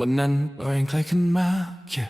วันนั้นเราเองใครขึ้นมา yeah.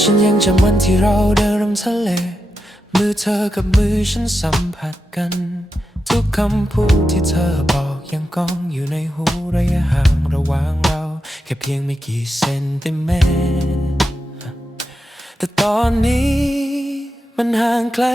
ฉันยังจำวันที่เราเดินริมทะเล มือเธอกับมือฉันสัมผัสกัน ทุกคำพูดที่เธอบอกยังก้องอยู่ในหูระยะห่างระหว่างเรา แค่เพียงไม่กี่เซนติเมตร แต่ตอนนี้มันห่างไกล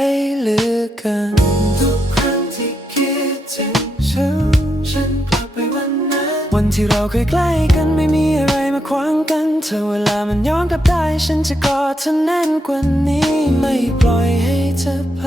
เหลือเกินทุกครั้งที่คิดถึงฉันฉันกลับไปวันนั้นวันที่เราเคยใกล้กันไม่มีอะไรมาขวางกัน เธอเวลามันย้อนกลับได้ ฉันจะกอดเธอแน่นกว่านี้ ไม่ปล่อยให้เธอไป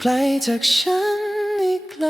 ไกลจากฉันอีกเล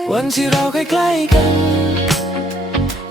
ยวันที่เราเคยใกล้กัน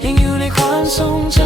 ยังอยู่ในความทรงจ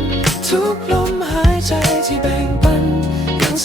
ำทุกลมหายใจที่แบ่งปันยัง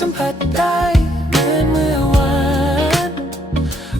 สัมผัสได้เหมือนเมื่อวาน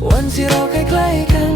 วันที่เราใกล้ๆกัน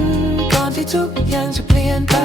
ก่อนที่ทุกอย่างจะเปลี่ยนไป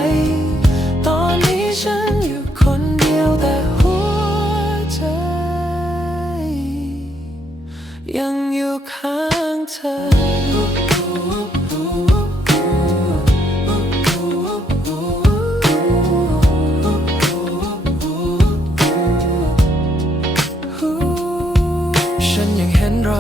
ตอนนี้ฉันอยู่คนเดียวแต่หัวใจ ยังอยู่ข้างเธอ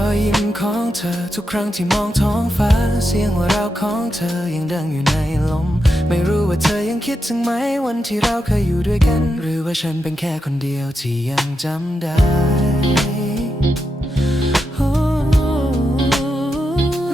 อยยิ้มของเธอ ทุกครั้งที่มองท้องฟ้า เสียงหัวเราของเธอยังดังอยู่ในลม ไม่รู้ว่าเธอยังคิดถึงไหมวันที่เราเคยอยู่ด้วยกัน หรือว่าฉันเป็นแค่คนเดียวที่ยังจำได้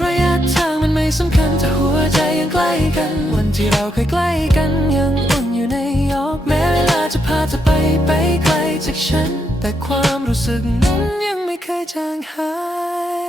ระยะทางมันไม่สำคัญแต่หัวใจยังใกล้กัน วันที่เราเคยใกล้กันยังอุ่นอยู่ในอ้อมแม้เวลาจะพาเธอไปไปไกลจากฉัน แต่ความรู้สึกนั้นยัง เคยจางหา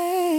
ย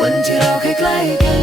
วันที่เราเคยใกล้กัน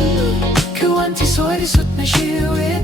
คือวันที่สวยที่สุดในชีวิต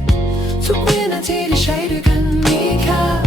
ทุกวินาทีที่ใช้ด้วยกันมีค่า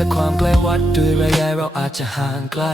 ถ้าความใกล้วัดด้วยระยะเราอาจจะห่างไกล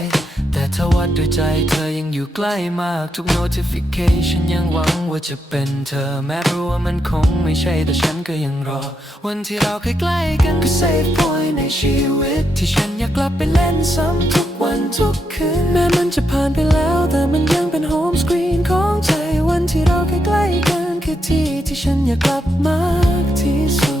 แต่ถ้าวัดด้วยใจเธอยังอยู่ใกล้มาก ทุก notification ยังหวังว่าจะเป็นเธอ แม้รู้ว่ามันคงไม่ใช่แต่ฉันก็ยังรอ วันที่เราเคยใกล้กันคือ safe point ในชีวิต ที่ฉันอยากกลับไปเล่นซ้ำทุกวันทุกคืน แม้มันจะผ่านไปแล้วแต่มันยังเป็น home screen ของใจ วันที่เราเคยใกล้กันคือที่ที่ฉันอยากกลับมากที่สุด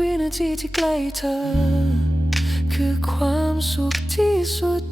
วินาทีที่ใกล้เธอ คือความสุขที่สุด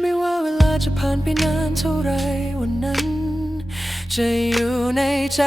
ไม่ว่าเวลาจะผ่านไปนานเท่าไรวันนั้น จะอยู่ในใจ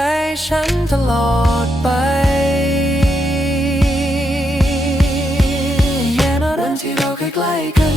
ฉันตลอดไปวันที่เราเคยใกล้กัน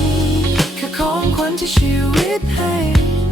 คือของขวัญที่ชีวิตให้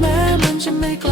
แม้มันจะไม่กล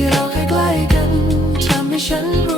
ที่เราเคยใกล้กันทำให้ฉันรู้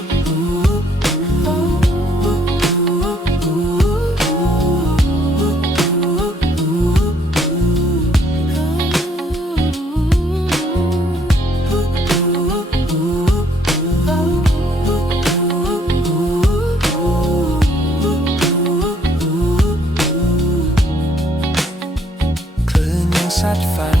ซัดฝัน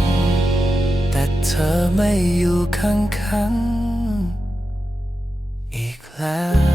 แต่เธอไม่อยู่ข้างๆอีกแล้ว